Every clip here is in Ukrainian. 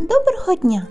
Доброго дня!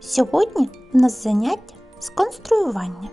Сьогодні в нас заняття з конструювання.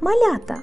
Малята,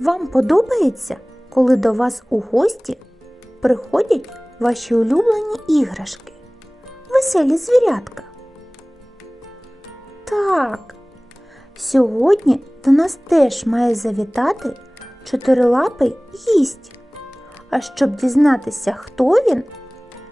вам подобається, коли до вас у гості приходять ваші улюблені іграшки, веселі звірятка? Так, сьогодні до нас теж має завітати чотирилапий гість. А щоб дізнатися, хто він,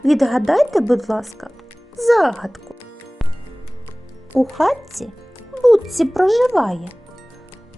відгадайте, будь ласка, загадку. У хатці будці проживає,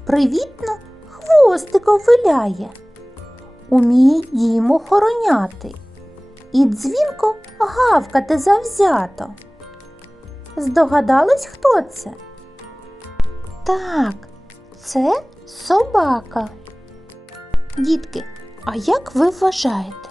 привітно хвостиком виляє, уміє дім охороняти і дзвінко гавкати завзято. Здогадались, хто це? Так, це собака. Дітки, а як ви вважаєте,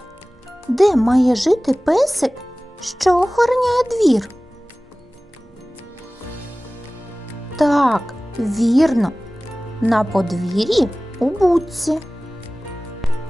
де має жити песик, що охороняє двір? Так, вірно, на подвір'ї у будці.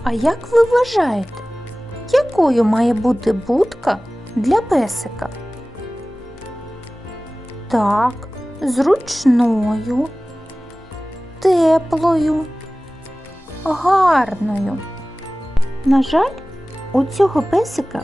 А як ви вважаєте, якою має бути будка для песика? Так, зручною, теплою, гарною. На жаль, у цього песика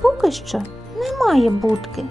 поки що немає будки,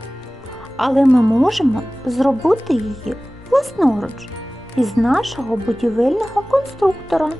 але ми можемо зробити її власноруч із нашого будівельного конструктора.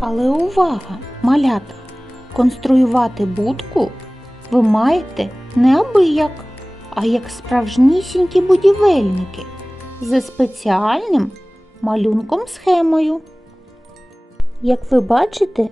Але увага, малята! Конструювати будку ви маєте не абияк, а як справжнісінькі будівельники зі спеціальним малюнком схемою. Як ви бачите,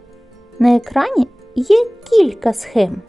на екрані є кілька схем,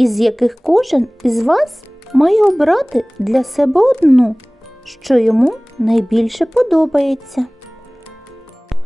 із яких кожен із вас має обрати для себе одну, що йому найбільше подобається.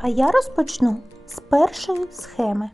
А я розпочну з першої схеми.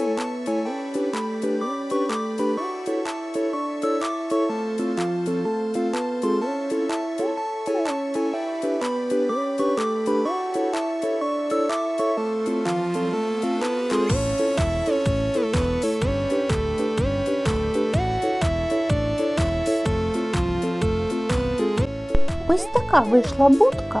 Ось така вийшла будка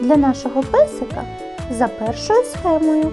для нашого песика за першою схемою.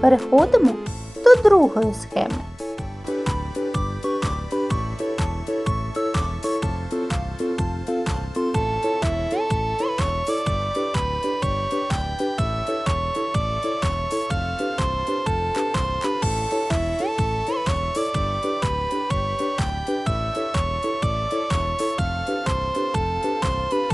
Переходимо до другої схеми.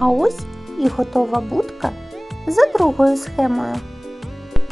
А ось і готова будка за другою схемою.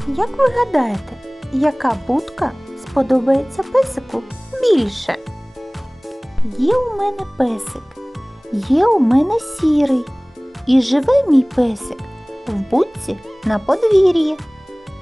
Як ви гадаєте, яка будка сподобається песику більше? Є у мене песик, є у мене сірий, і живе мій песик в будці на подвір'ї.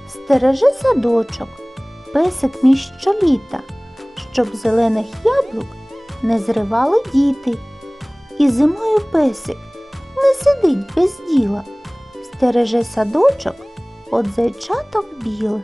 Стереже садочок, песик мій щоліта, щоб зелених яблук не зривали діти. І зимою песик сидить без діла, стереже садочок от зайчаток білих.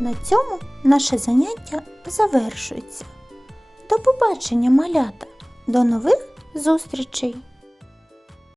На цьому наше заняття завершується. До побачення, малята! До нових зустрічей!